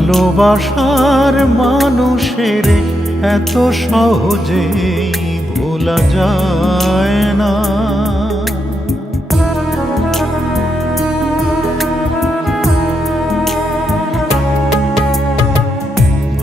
ভালোবাসার মানুষের এত সহজেই ভোলা যায় না।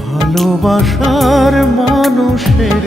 ভালোবাসার মানুষের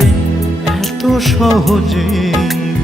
এত সহজেই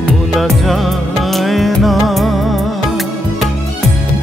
ভোলা যায় না।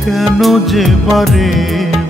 কেন যে বারে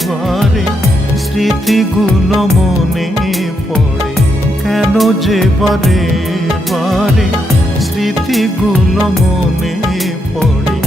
বারে স্মৃতিগুলো মনে পড়ে, কেন যে বারে বারে? স্মৃতিগুলো মনে পড়ে,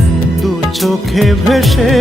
দু চোখে ভেসে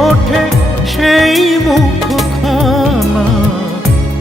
ওঠে সেই মুখখানা।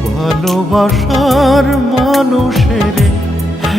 ভালোবাসার মানুষের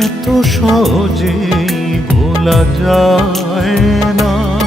এত সহজেই ভোলা যায় না।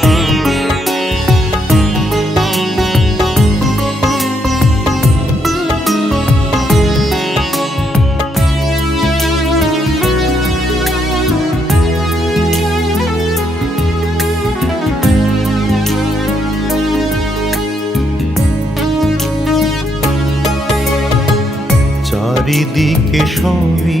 চারিদিকে সবই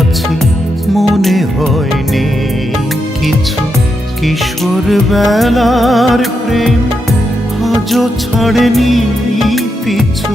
আছে, মনে হয়নি কিছু। কিশোর বেলার প্রেম আজও ছাড়েনি পিছু।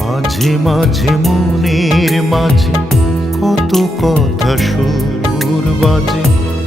মাঝে মাঝে মনের মাঝে কত কথা সুর বাজে,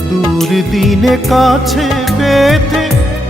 দূর দিনে কাছে পেতে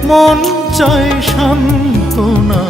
মন চায় সান্ত্বনা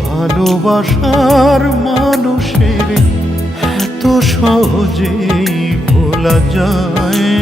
ভালোবাসার মানুষের এত সহজেই ভোলা যায়।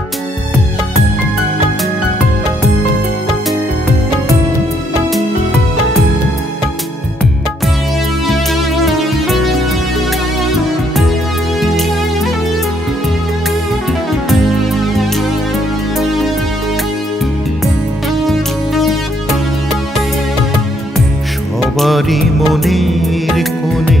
সবারই মনের কোণে,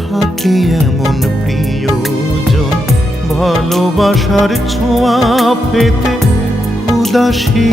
থাকে এমন প্রিয়জন। ভালোবাসার ছোঁয়া পেতে উদাসী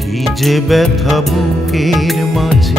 কি যে ব্যথা বুকের মাঝে,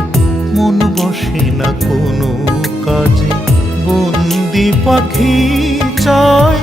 মন বসে না কোনো কাজে। বন্দি পাখি চায়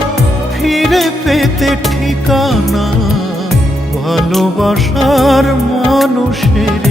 ফিরে পেতে ঠিকানা, ভালোবাসার মানুষের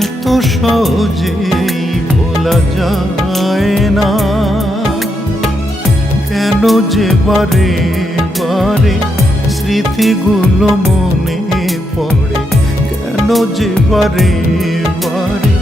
এত সহজেই ভোলা যায় না। কেন যে বারে বারে স্মৃতিগুলো মনে পড়ে, কেন যে বারে বারে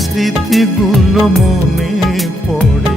স্মৃতিগুলো মনে পড়ে,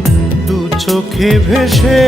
দু চোখে ভেসে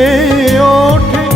ওঠে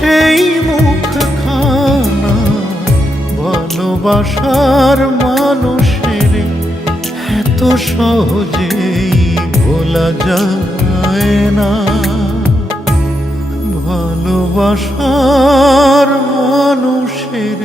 সেই মুখখানা ভালোবাসার মানুষের এত সহজেই ভোলা যায় না। ভালোবাসার মানুষের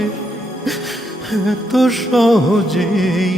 এত সহজেই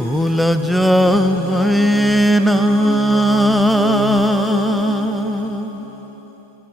ভোলা যায় না।